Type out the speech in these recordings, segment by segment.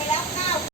ไปแล้วเก้า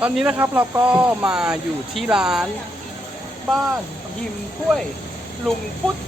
ตอนนี้นะครับเราก็มาอยู่ที่ร้านบ้านยิมถ้วย ลุงพุทธ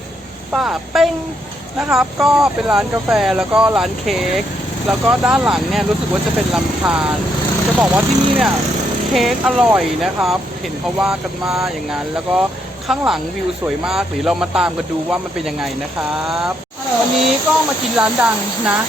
ป้าเป้งนะครับ ก็เป็นร้านกาแฟแล้วก็ร้านเค้กแล้วก็ด้านหลังเนี่ยรู้สึกว่าจะเป็นลำธารจะบอกว่าที่นี่เนี่ยเค้กอร่อยนะครับ เห็นเขาว่ากันมาอย่างนั้น แล้วก็ข้างหลังวิวสวยมากหรือเรามาตามกันดูว่ามันเป็นยังไงนะครับ วันนี้ก็มากินร้านดังนะ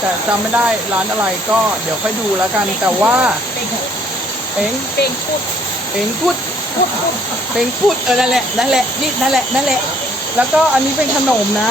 แต่จำไม่ได้ร้านอะไรก็เดี๋ยวค่อยดูแล้วกันแต่ว่า เป็งเป้งเป็งพูดเป้งพูดพูดพูดเป้งพูดเออนั่นแหละนั่นแหละนี่นั่นแหละนั่นแหละ แล้วก็อันนี้เป็นขนมนะ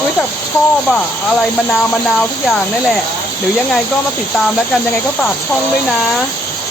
อุ้ยแต่ชอบอะอะไรมะนาวมะนาวทุกอย่างนั่นแหละเดี๋ยวยังไงก็มาติดตามแล้วกันยังไงก็ฝากช่องด้วยนะ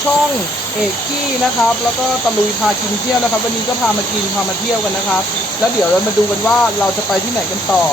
ช่องเอกกี้นะครับ แล้วก็ตะลุยพากินเที่ยวนะครับ วันนี้ก็พามากินพามาเที่ยวกันนะครับ แล้วเดี๋ยวเรามาดูกันว่าเราจะไปที่ไหนกันต่อ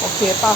โอเคปะ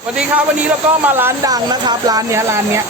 สวัสดีครับวันนี้เราก็มาร้านดังนะครับ ร้านเนี้ยร้านเนี้ย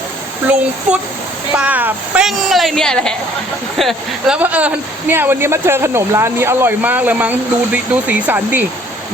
ลุงฟุต ป่าเป้งอะไรเนี่ยแหละ แล้วเผอิญเนี่ยวันนี้มาเจอขนมร้านนี้อร่อยมากเลยมั้งดูดิดูสีสันดิ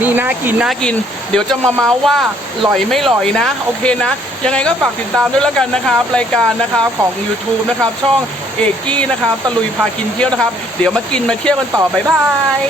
นี่น่ากินน่ากิน เดี๋ยวจะมาเมาส์ว่าหล่อยไม่หล่อยนะ โอเคนะ ยังไงก็ฝากติดตามด้วยแล้วกันนะครับ รายการนะครับของ YouTube นะครับ ช่องเอกกี้นะครับตะลุยพากินเที่ยวนะครับ เดี๋ยวมากินมาเที่ยวกันต่อ บ๊ายบาย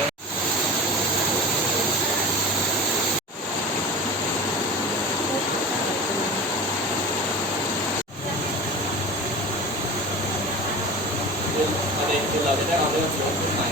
ือประเด็นคือเราจะได้เอาเรื่องยกขึ้นม่